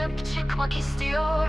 dışarı çıkmak istiyor.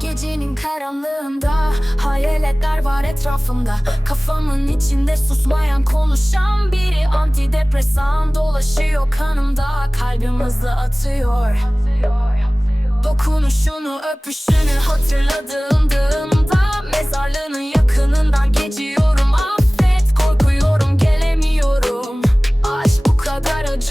Gecenin karanlığında hayaletler var etrafımda. Kafamın içinde susmayan konuşan biri Antidepresan dolaşıyor kanımda. Kalbim hızlı atıyor. Dokunuşunu öpüşünü hatırladığımda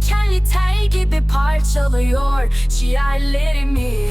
dikenli tel gibi parçalıyor ciğerlerimi.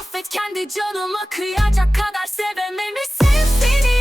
Affet kendi canıma kıyacak kadar sevememi. Sev seni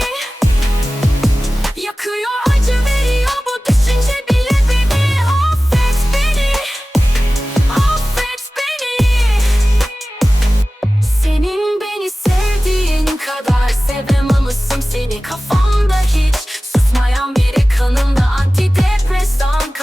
Yakıyor acı veriyor bu düşünce bile beni. Affet beni. Affet beni. Senin beni sevdiğin kadar sevemem seni Kafamda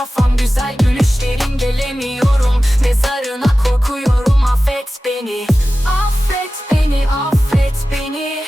kafam güzel gülüşlerin gelemiyorum. Mezarına korkuyorum affet beni. Affet beni affet beni.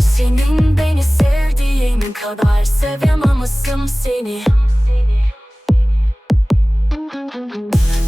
Senin beni sevdiğin kadar sevememizim seni.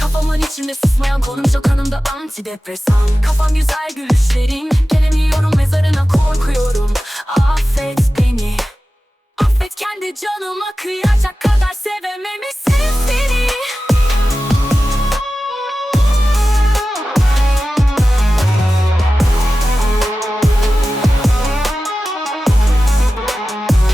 Kafamın içinde sızmayan konumca kanımda antidepresan. Kafam güzel gülüşlerin gelemiyorum mezarına korkuyorum. Affet